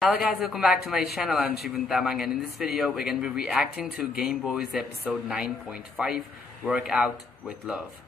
Hello guys, welcome back to my channel. I'm Jeevan Tamang and in this video we're going to be reacting to Game Boys episode 9.5 Workout with Love.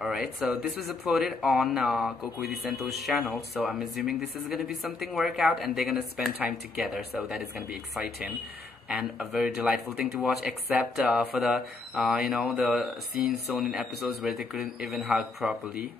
Alright, so this was uploaded on uh, Kokoy de Santos's channel so I'm assuming this is going to be something workout and they're going to spend time together so that is going to be exciting and a very delightful thing to watch except uh, for the, uh, you know, the scenes shown in episodes where they couldn't even hug properly.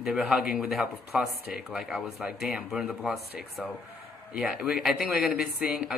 They were hugging with the help of plastic like I was like damn burn the plastic so yeah we, I think we're gonna be seeing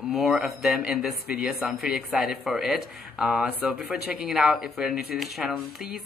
more of them in this video so I'm pretty excited for it. Uh, so before checking it out if you're new to this channel please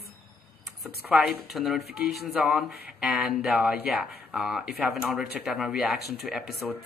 subscribe turn the notifications on and uh, yeah uh, if you haven't already checked out my reaction to episode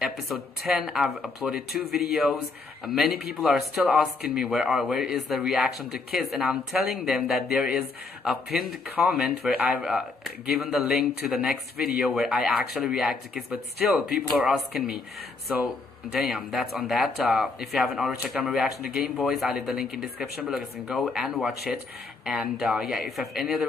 episode 10 I've uploaded two videos. Uh, many people are still asking me where are where is the reaction to Kiss and I'm telling them that there is a pinned comment where I've uh, given the link to the next video where I actually react to Kiss but still people are asking me. So damn that's on that. Uh, if you haven't already checked out my reaction to Game Boys I'll leave the link in description below you can go and watch it. And uh, yeah if you have any other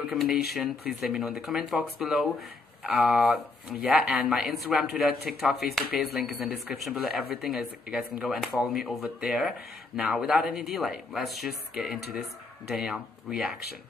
recommendation please let me know in the comment box below uh, yeah, and my Instagram, Twitter, TikTok, Facebook page, link is in description below. Everything is, you guys can go and follow me over there. Now, without any delay, let's just get into this damn reaction.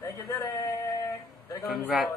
Thank you, Derek! Derek, Congrats.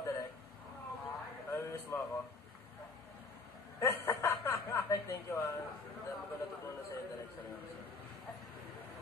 Thank you, ah. Dami ko natutunan sa'yo, Derek. Salamat.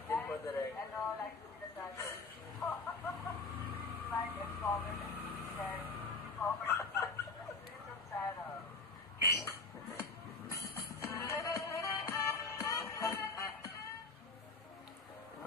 Thank you, Derek. What's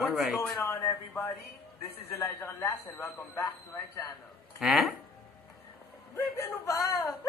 Alright. going on, everybody? This is Elijah Canlas and welcome back to my channel. Huh? Baby, ano ba?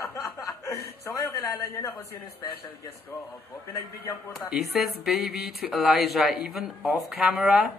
so ngayon kilala niyo na kung sino yung special guest ko. Opo, pinagbigyan po tayo. He says baby to Elijah even off camera.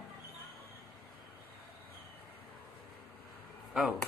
Oh,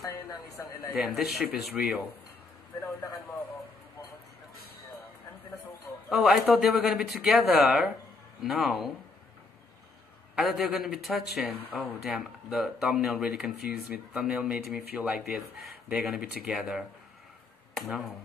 damn, this ship is real. Oh, I thought they were gonna be together. No. I thought they were gonna be touching. Oh, damn. The thumbnail really confused me. The thumbnail made me feel like they're, they're gonna be together. No.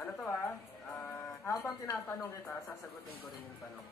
Ano to ah? Ah, habang tinatanong kita, sasagutin ko rin yung tanong.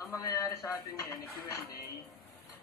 Ang mangyayari sa atin ngayon, Q&A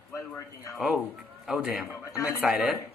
while working out. Oh, oh, damn. I'm excited.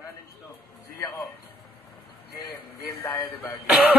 Challenge to. Sige ako. Game. Game tayo, di ba?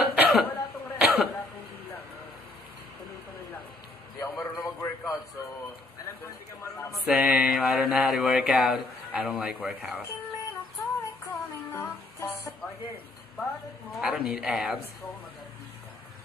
wala tong rest, wala tong bilang. Tuloy-tuloy lang. Hindi ako marunong mag-workout, so... Alam ko, hindi ka marunong mag- Same. I don't know how to work out. I don't like workout. Okay, bakit mo I don't need abs.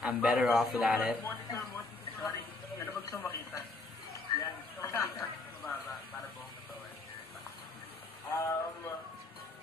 I'm better off without it. Um,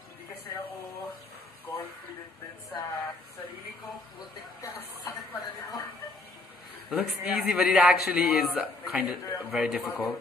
hindi kasi ako confident din sa sarili ko. Putik. Looks easy, but it actually is kind of very difficult.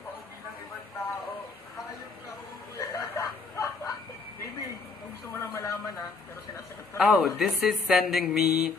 Baby, gusto mo lang malaman ko. Oh, this is sending me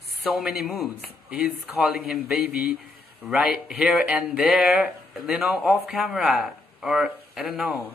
so many moods. He's calling him baby right here and there, you know, off camera. Or, I don't know.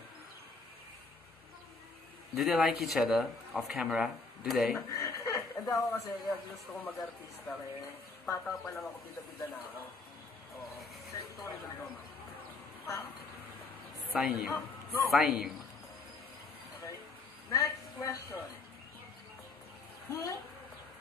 Do they like each other off camera? Do they? Hindi ako kasi gusto ko mag-artista eh. Bata pa lang ako, bida-bida na ako. Oo. Same story lang naman. Same. Same. Okay. Next question. Who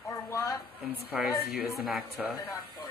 or what Inspires you as an actor. is an actor?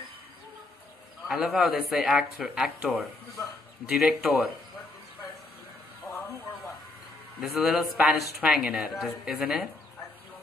I love how they say actor, actor, director. What inspires you? O who or what? There's a little Spanish twang in it, isn't it? At yung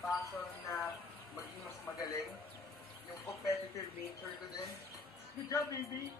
passion na maging mas magaling, yung competitive nature ko din. Good job, baby!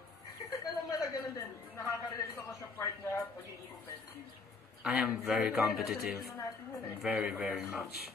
Alam mo na ganun din. Nakaka-relate ako sa part na pagiging competitive. I am very competitive. Very, very much.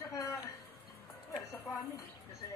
Saka, well, sa family. Kasi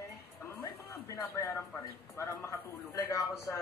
may mga binabayaran pa rin para makatulong. Talaga ako sa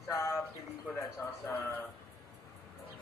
sa pelikula at saka sa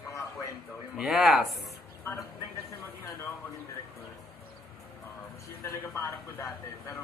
mga kwento. Yung mga Yes. Hanap din kasi maging ano, maging director. Uh, yun talaga pangarap ko dati. Pero,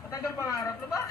matagal pangarap na ba?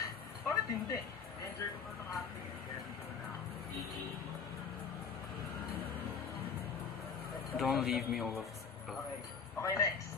Bakit hindi? enjoy ko pa itong acting. Don't leave me all of. Okay. Okay, next.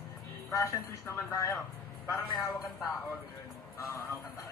Crash and twist naman tayo. Parang may hawak ang tao. Ganun. Oo, hawak ang tao.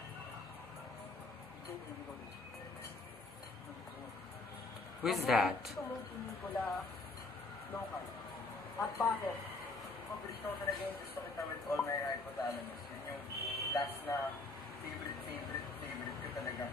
Who is that? At bakit? Mabilis ko talaga yung gusto kita with all my hypothalamus. Yun yung last na favorite, favorite, favorite ko talaga.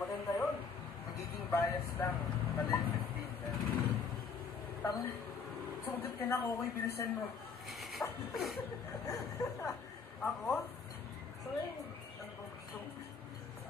Maganda yun. Magiging bias lang. Mali 15. Tama. Sumagot ka na, okay, bilisan mo. Ako? So yun, ano bang gusto mo?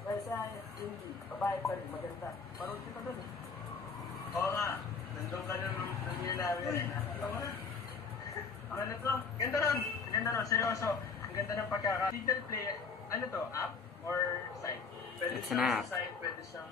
Kaya sa hindi, babae pa rin, maganda. Parang kita doon eh. Oo nga, nandun ka na nung nung yun namin. Tama na. Ang ano to? Ganda nun. Ganda nun, seryoso. Ang ganda ng pagkaka. Digital play, ano to, app or site? Pwede It's an app. site, pwede siyang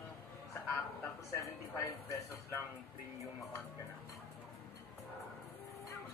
sa app, tapos 75 pesos lang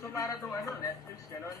So para tong ano, Netflix, gano'n?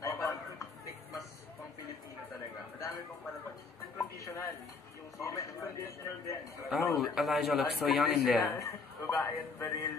Ay, parang click mas pang Filipino talaga. Madami pang palabas. Unconditional. Yung series, unconditional din. Oh, Elijah looks so young in there. Babae at baril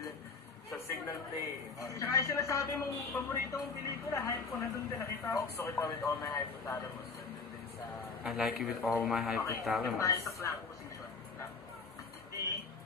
sa signal play. Tsaka yung sinasabi mong paborito mong pelikula, hype ko nandun din, nakita ko. Gusto kita with all my hypothalamus. Nandun din sa... I like you with all my Okay, tayo hypothalamus. sa flank position.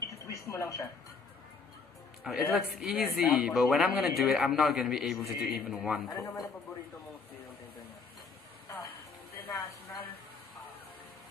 I-twist mo lang siya. Oh, it looks easy, but when I'm gonna do it, I'm not gonna be able to do even one. Ano po- naman ang paborito mong film thinker niya? Ah, international.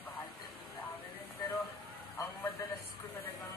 Bahal ka rin. Pero ang madalas ko talagang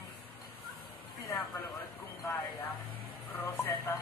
pinapanood kung kaya, Rosetta.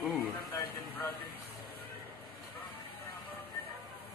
Ooh. Ng Darden Brothers.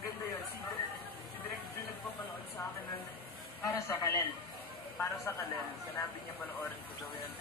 Ganda yun. Si, si Direk Jun nagpapanood sa akin nun. Para sa Kalel. Para sa Kalel. Sinabi niya panoorin ko daw yan.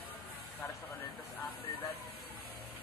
Para sa Kalel. Tapos after that,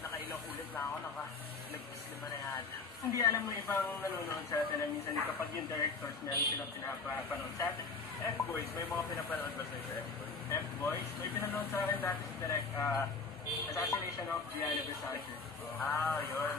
nakailang ulit na ako, naka nag-kiss naman na yata. Hindi alam mo ibang nanonood sa atin na minsan kapag yung directors meron silang pinapanood sa atin. F-Boys, may mga pinapanood ba sa F-Boys? F-Boys, may pinanood sa akin dati si Direct uh, Assassination of Gianni Versace. Ah, yun.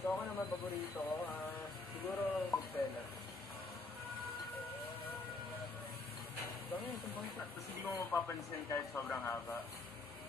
So ako naman paborito ko, ah, siguro Goodfellas. Tapos hindi mo mapapansin kahit sobrang haba.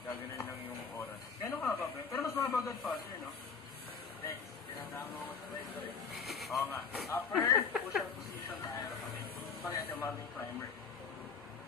Gaganon lang yung oras. Gano'n ka ba, Pero mas mabagat pa, no? Next, tinatama ko sa right leg. Oo nga. Upper, push-up position tayo. Parehas yung mga primer.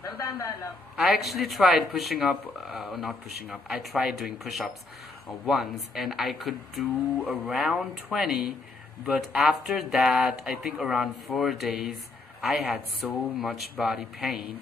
Pero dahan-dahan lang. I actually tried pushing up, uh, not pushing up, I tried doing push ups uh, once and I could do around 20, but after that, I think around four days, I had so much body pain.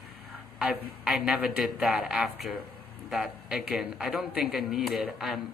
I I never did that after that again. I don't think I need it. I'm um,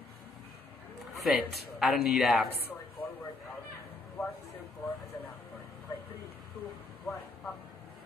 fit. I don't need abs. So, core workout. What is your core as an actor? Okay, 3, 2, 1, up.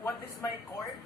What is my core?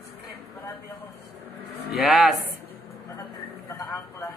Script. Marami akong Yes. naka.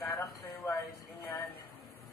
Character-wise, ganyan.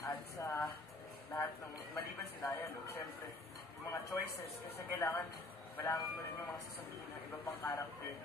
At sa lahat ng, maliban si Ryan, no? siyempre, yung mga choices, kasi kailangan malaman mo rin yung mga sasabihin iba pang character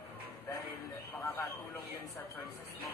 dahil makakatulong yun sa choices mo.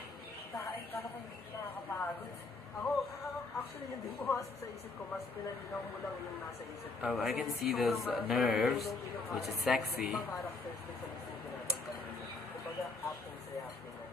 Dahil, kala ko hindi nakakapagod. Ako, ah, actually, hindi pumasok sa isip ko. Mas pinalinaw mo lang yung nasa isip ko. Oh, I can see those nerves, which is sexy.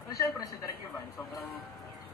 Pero syempre, si Direk Ivan, sobrang...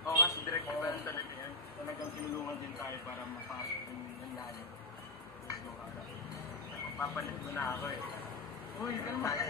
Oo nga, si Direk Ivan talaga yan. Talagang tinulungan din tayo para mapasok yung yung lalim. Papalit mo na ako eh. Uy, ganun ba?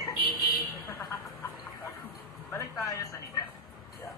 Balik tayo sa higa. Yeah.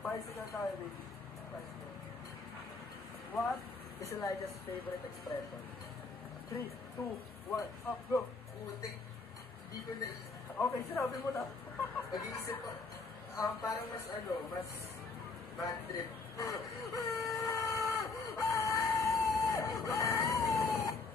Bicycle tayo, baby. Bicycle. What is Elijah's favorite expression? 3, 2, 1, up, go! Putik. Hindi ko na Okay, sinabi mo na. Mag-iisip ko. Um, parang mas ano, mas bad trip.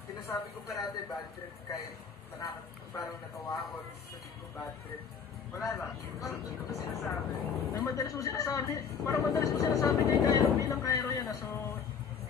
Sinasabi ko parati bad trip kahit nakaka, parang natawa ako, sabi ko bad trip. Wala lang. Parang doon ko sinasabi. Ay, madalas mo sinasabi. Parang madalas mo sinasabi kay Cairo bilang Cairo yan. ah. So,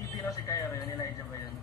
hindi na si Cairo yan. Elijah ba yan?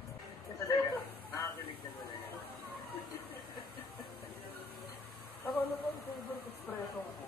Yan talaga. Nakakilig na talaga. Ako ano po yung favorite expression ko?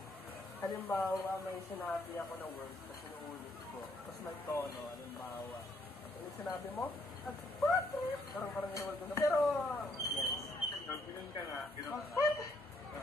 Halimbawa, may sinabi ako na words na sinuulit ko. Tapos may tono, halimbawa. Ano yung sinabi mo? At bakit? Parang parang ko na. Pero, yes. Ganun ka nga. Ganun.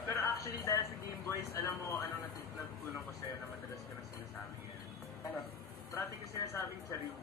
Pero actually, dahil sa Game Boys, alam mo, ano nat- natutunan ko sa'yo na madalas ko na sinasabi ngayon. Ano? Parati ko sinasabing chariw.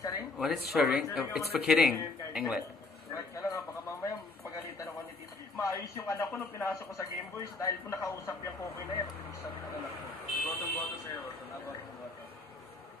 Siya rin? What is sharing? Oh, it's for kidding. English. Wait ka lang ha, baka mamaya pagalitan ako ni Tito. Maayos yung anak ko nung pinasok ko sa Game Boys dahil kung nakausap yung Kokoy na yan. Sabi ng anak ko. Bottom-bottom sa'yo. bottom. Abo, abo, abo.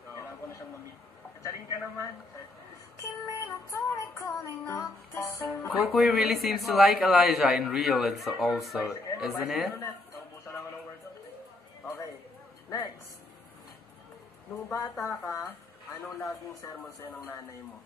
Kailangan ko na siyang mamit. Charing ka naman. 君 Kokoy really seems to like Elijah in real it's also, isn't it? Okay, next. Nung bata ka, anong laging sermon sa'yo ng nanay mo?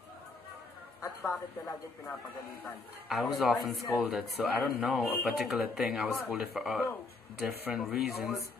At bakit ka laging pinapagalitan? I was often scolded, so I don't know a particular thing. I was scolded for uh, different reasons.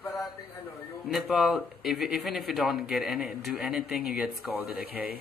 Nepal, if, even if you don't get any, do anything, you get scolded, okay?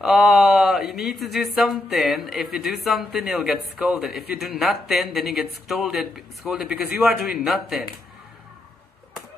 Oh, you need to do something. If you do something, you'll get scolded. If you do nothing, then you get scolded, scolded because you are doing nothing.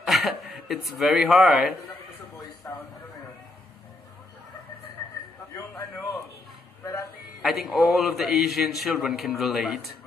it's very hard. Doon ako sa Boys Town. Ano na yun? Yung ano, parati... I think all of the Asian children can relate.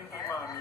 Yun kay mami.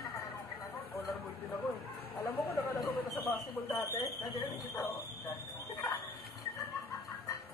Solar mood din ako eh. Alam mo kung nakalaro kita sa basketball dati? Nandiyan kita oh.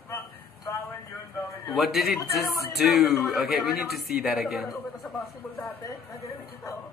Ba- bawal yun, bawal yun. What did it just do? Okay, we need to see that again. Nakalaro kita sa basketball dati? Nandiyan kita oh.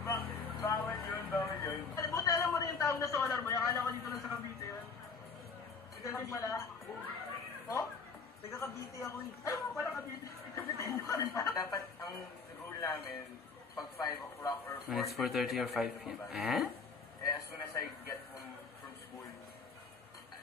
Ba- bawal yun, bawal yun. Buti alam mo rin yung tawag na solar boy. Akala ko dito lang sa Cavite yun. Ganun pala. Oh? Taga Cavite ako eh. Ay, mo pala Cavite. Cavite ka rin pala. Dapat namin, pag 5 o'clock or 4 When it's 4.30 or 5 p.m. Eh? Eh, as soon as I get home from school,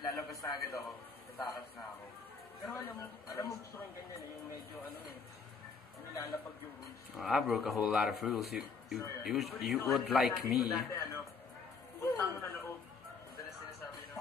lalabas na agad ako. Tatakas na ako. Pero alam mo, alam mo gusto ko yung ganyan eh. Yung medyo ano eh. Nilalapag yung rules. Well, I broke a whole lot of rules. You, you, you, you would like me. Ano, utang na loob. Madalas sinasabi ng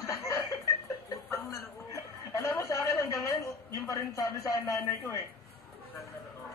utang na loob. Alam mo sa akin hanggang ngayon, yun pa rin sabi sa nanay ko eh.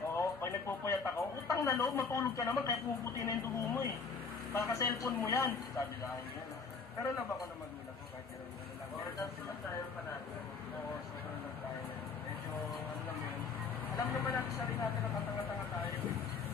Oo, pag nagpupuyat ako, utang na loob, matulog ka naman kaya pumuputi na yung dugo mo eh. Baka cellphone mo yan. Sabi sa akin yan. Pero love ako na magulat ko kahit yun. Or tapos naman tayo pa natin. Oo, sobrang lang tayo. Medyo, ano lang yun. Alam naman natin sa rin natin na katanga-tanga tayo.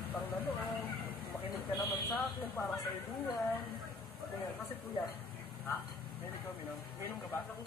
Utang na loob, makinig ka naman sa akin para sa. Ganyan, kasi kuya, Ha? hindi ka minom. Minom ka ba? Ako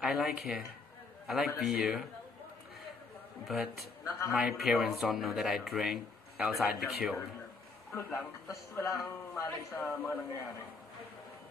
I like it. I like beer. But my parents don't know that I drink, else I'd be killed.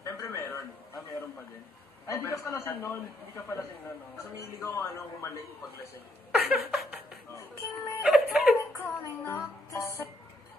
Siyempre meron. Ah, meron pa din. Ay, oh, hindi ka noon. Hindi ka noon. Kasi may ko ano kung yung.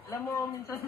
Alam mo, minsan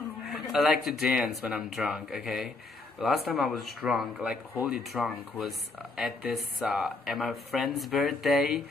I like to dance when I'm drunk, okay? Last time I was drunk, like wholly drunk, was uh, at this, uh, at my friend's birthday.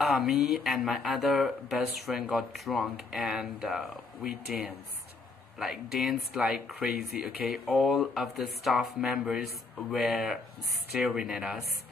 Uh, me and my other best friend got drunk and uh, we danced. Like, danced like crazy, okay? All of the staff members were staring at us.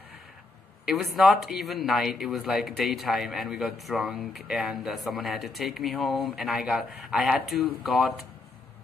It was not even night, it was like daytime and we got drunk and uh, someone had to take me home and I got, I had to got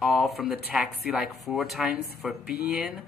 off from the taxi like four times for peeing.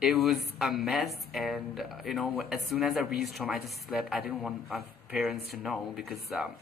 It was a mess and uh, you know as soon as I reached home I just slept. I didn't want my parents to know because um,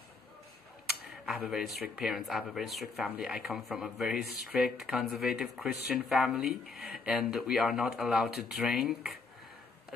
I have a very strict parents. I have a very strict family. I come from a very strict conservative Christian family and we are not allowed to drink.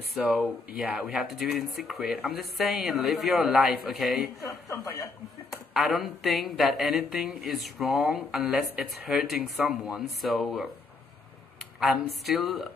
So yeah, we have to do it in secret. I'm just saying, live your life, okay? I don't think that anything is wrong unless it's hurting someone. So I'm still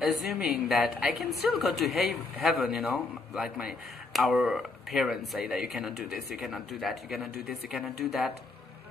assuming that I can still go to he- heaven, you know, like my our parents say that you cannot do this, you cannot do that, you cannot do this, you cannot do that.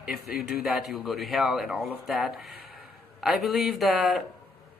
If you do that, you'll go to hell and all of that. I believe that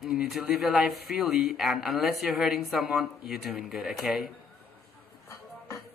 you need to live your life freely, and unless you're hurting someone, you're doing good, okay?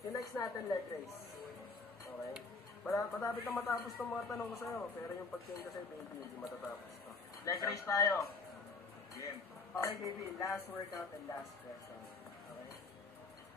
Yung next natin, leg race. Okay? Mala- Matapit na matapos itong mga tanong ko sa'yo. Pero yung pag-change ko sa'yo, baby, hindi matatapos to. Leg race tayo. Game. Okay, baby. Last workout and last question. Okay?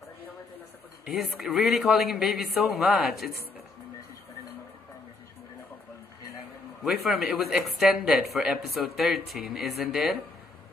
Para di naman tayo nasa pag- He's really calling him baby so much. It's May message pa rin naman kita. Message mo rin ako pag kailangan mo. wait for a minute. It was extended for episode 13, isn't it?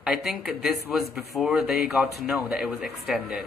I think this was before they got to know that it was extended.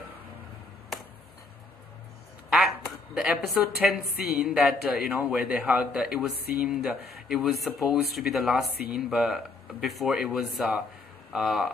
At the episode 10 scene that uh, you know where they hugged, uh, it was seemed uh, it was supposed to be the last scene, but before it was uh, uh,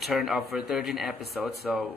turned up for 13 episodes. So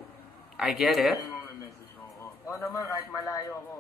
I get it. Yung mga message mo ako. Oo naman, kahit malayo ako.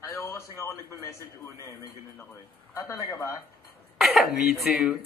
Ayoko kasi nga ako nagme-message una eh. May ganun ako eh. Ah, talaga ba? Me too.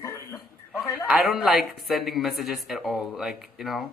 Okay. I don't like sending messages at all. Like, you know,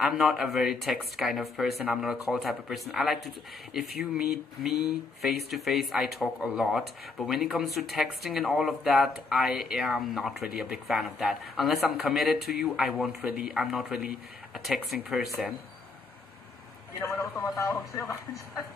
I'm not a very text kind of person. I'm not a call type of person. I like to, if you meet me face to face, I talk a lot. But when it comes to texting and all of that, I am not really a big fan of that. Unless I'm committed to you, I won't really, I'm not really a texting person. Hindi naman ako tumatawag sa'yo kahit saan.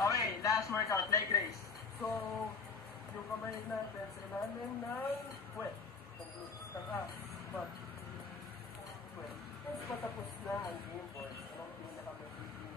okay, last workout, leg raise. So, yung kamay natin sa ilalim ng puwet. Ng ah, but, puwet. Once patapos na ang game boys, anong pinaka-magiging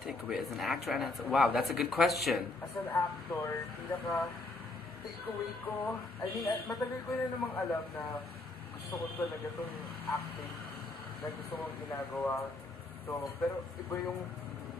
takeaway as an actor and as, wow, that's a good question. as an actor, pinaka takeaway ko, I mean, at matagal ko na namang alam na gusto ko talaga itong acting na gusto kong ginagawa. So, pero iba yung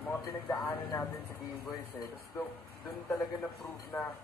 mga pinagdaanan natin sa Game Boys eh. Tapos doon, doon talaga na-prove na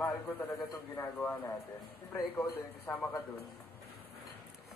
mahal ko talaga itong ginagawa natin. Siyempre, ikaw din, kasama ka doon.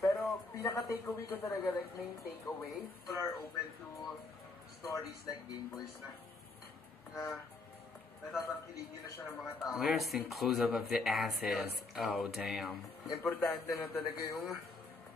Pero pinaka-takeaway ko talaga, like main takeaway, people are open to stories like Game Boys na na natatangkiligin na siya ng mga tao. We're seeing close up of the asses. Oh, damn. importante na talaga yung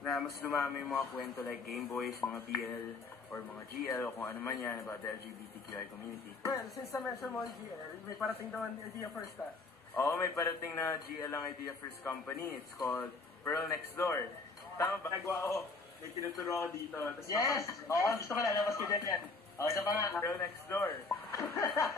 na mas dumami yung mga kwento like Game Boys, mga BL, or mga GL, o kung ano man yan about the LGBTQI community. Well, since na-mention mo ang GL, may parating daw ang idea first ah. Oo, may parating na GL ang idea first company. It's called Pearl Next Door. Tama ba? Nagawa ako. May tinuturo ako dito. Tapos Yes! Oo, gusto ko lalabas ko dyan yan. O, isa pa nga. Pearl Next Door.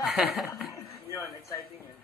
yun, exciting yun.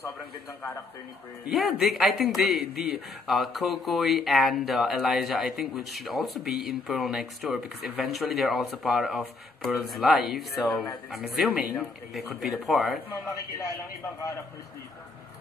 Sobrang gandang character ni Pearl. Yeah, they, I think they, the uh, Kokoi and uh, Elijah, I think which should also be in Pearl Next Door because eventually they're also part of Pearl's life. So I'm assuming they could be the part. Mga makikilalang ibang characters dito.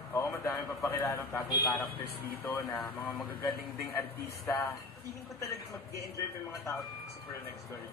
Oo, madami papakilalang bagong characters dito na mga magagaling ding artista. feeling ko talaga mag-enjoy pa yung mga tao sa Pearl Next Door.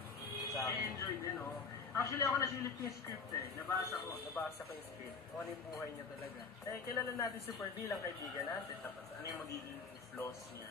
Sa enjoy din, oh. Actually, ako nasilip ko yung script eh. Nabasa ko, nabasa ko yung script. Kung ano yung buhay niya talaga. Eh, kilala natin si Pearl bilang kaibigan natin. Tapos, Ano yung magiging flaws niya.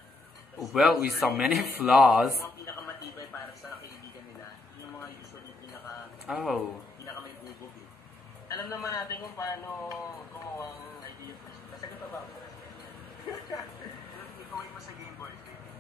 Well, we saw many flaws. Yung mga pinakamatibay para sa kaibigan nila, yung mga usually pinaka, Oh. pinaka may bubog eh. alam naman natin kung paano gumawa ang idea first. Nasagot na ba ako? Ikaw mo sa Game Boy.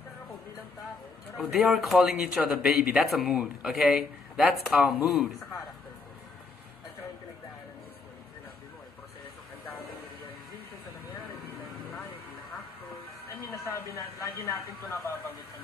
Pero ako bilang tao, Oh, they are calling each other baby. That's a mood, okay? That's our mood. Sabi na, lagi natin ito nababanggit.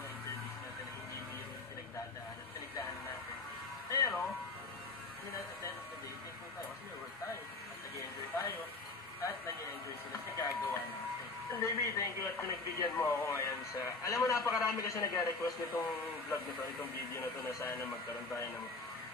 Baby, thank you at pinagbigyan mo ako ngayon sa... Alam mo, napakarami kasi nag-request nitong vlog nito, itong video na to na sana magkaroon tayo ng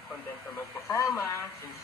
content na magkasama since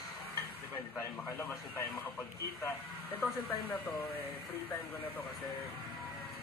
di ba hindi tayo makalabas, hindi tayo makapagkita. Ito kasi time na to, eh, free time ko na to kasi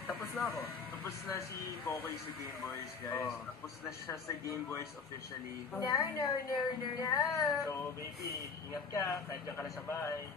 tapos na ako. Tapos na si Kokoy sa Game Boys, guys. Oo. Tapos na siya sa Game Boys officially. No, no, no, no, no. So, baby, ingat ka, kahit dyan ka na sa bahay.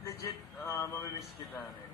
Legit, uh, mamimiss kita rin.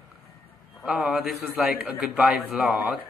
Oh, this was like a goodbye vlog.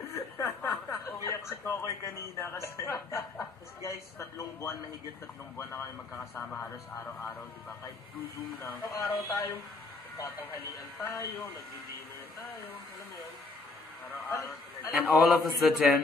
Umiyak si Kokoy kanina kasi, kasi guys, tatlong buwan, mahigit tatlong buwan na kami magkakasama halos araw-araw, di ba? Kahit through Zoom lang. Araw-araw tayo, tatanghalian tayo, nagdi-dinner tayo, alam mo yun. Araw-araw talaga. And all of a sudden,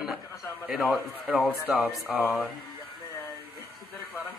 it all it all stops. Uh, parang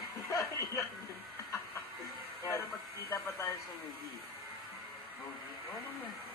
iyak din. Pero magkita pa tayo sa movie. Movie? Ano na?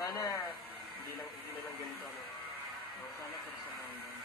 Sana, hindi lang, hindi na lang ganito, no? O, sana personal lang.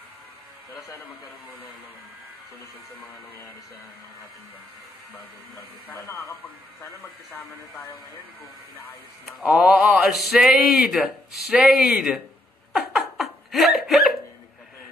Pero sana magkaroon muna ng solusyon sa mga nangyari sa ating bansa. Bago, bago, Sana bago. nakakapag... Sana magkasama na tayo ngayon kung inaayos lang. oh, shade, shade.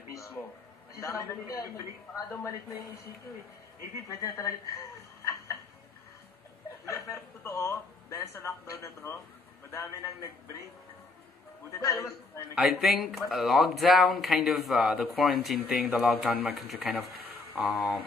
Dami sabon na ka, nag-break. baka daw malit na yung ECQ eh. Hindi, pwede na talaga. Hindi, pero totoo, dahil sa lockdown na to, madami nang nag-break. Buti tayo. Well, mas- tayo nag- I think a lockdown, kind of uh, the quarantine thing, the lockdown in my country, kind of, um,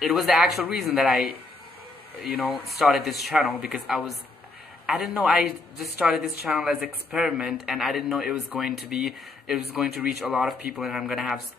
it was the actual reason that I, you know, started this channel because I was, I didn't know. I just started this channel as experiment, and I didn't know it was going to be, it was going to reach a lot of people, and I'm gonna have, s-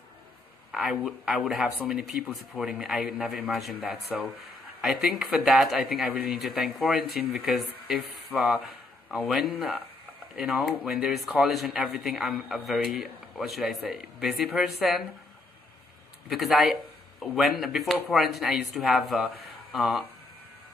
I would, I would have so many people supporting me. I never imagined that. So, I think for that, I think I really need to thank quarantine because if, uh, when. Uh, you know, when there is college and everything, I'm a very, what should I say, busy person. Because I, when, before quarantine, I used to have uh, uh,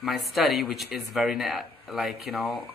my study, which is very, like, you know,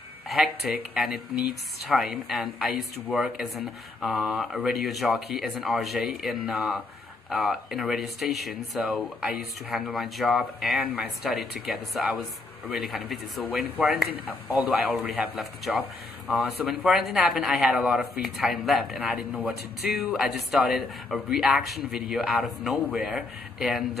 hectic and it needs time. And I used to work as an, uh, radio jockey, as an RJ in, uh, uh, in a radio station. So I used to handle my job and my study together. So I was really kind of busy. So when quarantine, although I already have left the job, uh, so when quarantine happened, I had a lot of free time left, and I didn't know what to do. I just started a reaction video out of nowhere, and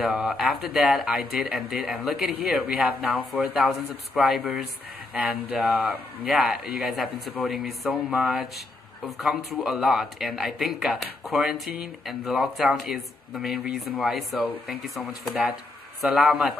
uh, after that, I did and did, and look at here, we have now 4,000 subscribers, and uh, yeah, you guys have been supporting me so much. We've come through a lot, and I think uh, quarantine and the lockdown is the main reason why. So thank you so much for that. Salamat,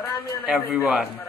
everyone.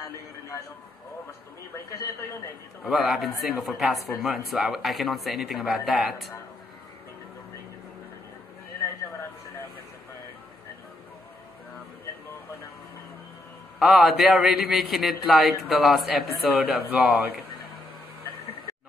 Lalo yung Ano, oo, mas tumibay. Kasi ito yun eh. Dito Well, I've been single for past four months, so I, I cannot say anything about that. Elijah, maraming salamat sa pag, ano, um, yan mo ko ng Ah, they are really making it like the last episode uh, vlog.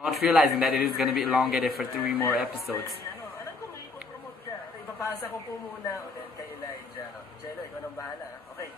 Not realizing that it is gonna be elongated for three more episodes. ano, alam ko may ipopromote ka. Ipapasa ko po muna ulit kay Elijah. Jello, ikaw nang bahala. Okay.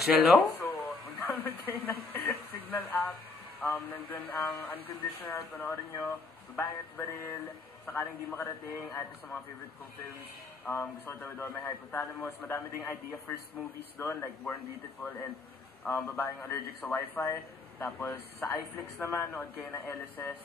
Jello? So, mag-download kayo ng Signal app. Um, nandun ang Unconditional, panoorin nyo. Babaeng at Baril, sakaling di makarating, at sa mga favorite kong films. Um, gusto ko with all my hypothalamus. Madami ding idea first movies doon, like Born Beautiful and um, Babaeng Allergic sa Wi-Fi. Tapos sa iFlix naman, nood kayo ng LSS,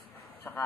tsaka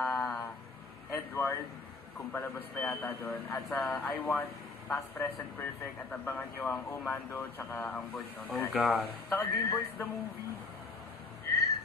Edward, kung palabas pa yata doon. At sa I Want, Past, Present, Perfect, at abangan nyo ang Omando, tsaka ang Boys on Oh god. Tsaka Game Boys the Movie.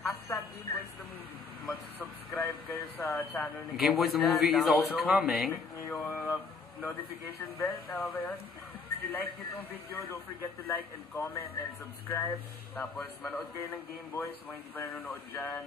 Hashtag Game Boys the Movie. Mag-subscribe kayo sa channel ni Game Boys the Movie is also coming. Click nyo yung uh, notification bell. Tama ba yun? I-like nyo itong video. Don't forget to like and comment and subscribe. Tapos manood kayo ng Game Boys. Mga hindi pa nanonood dyan.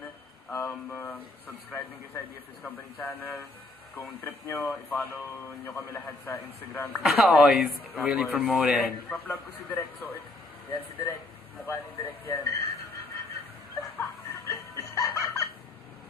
Um, uh, subscribe din kayo sa IDFS Company channel. Kung trip nyo, i-follow nyo kami lahat sa Instagram. Oh, he's really Tapos, promoting. Pa-plug ko si Direk. So, it, yan si Direk. Mukha ni Direk yan.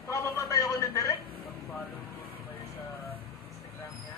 Mapapatay ako ni Direk. Follow kayo sa Instagram niya.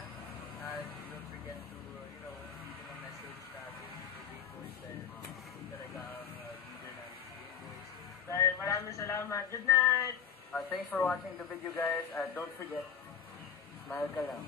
And don't forget to, uh, you know, leave a message na Game Boys dahil talaga ang uh, leader namin si Game Boys. Dahil maraming salamat. Good night! Uh, thanks for watching the video, guys. Uh, don't forget, smile ka lang.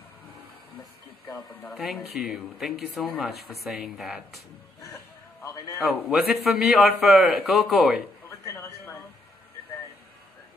Mas cute ka pag nakasmile. Thank you. Thank you so much for saying that. Okay na. Oh, was it for me or for Kokoy? Oh, ba't ka nakasmile? Good night.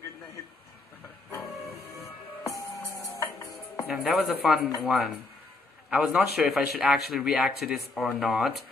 Good night. Damn, that was a fun one. I was not sure if I should actually react to this or not.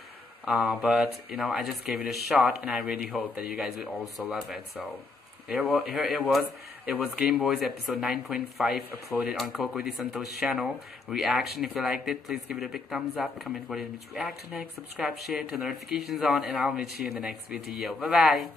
Uh, but, you know, I just gave it a shot and I really hope that you guys will also love it. So, here, here it was. It was Game Boys episode 9.5 uploaded on Kokoy de Santos channel. Reaction, if you liked it, please give it a big thumbs up. Comment what it means react to next. Subscribe, share, turn notifications on. And I'll meet you in the next video. Bye-bye.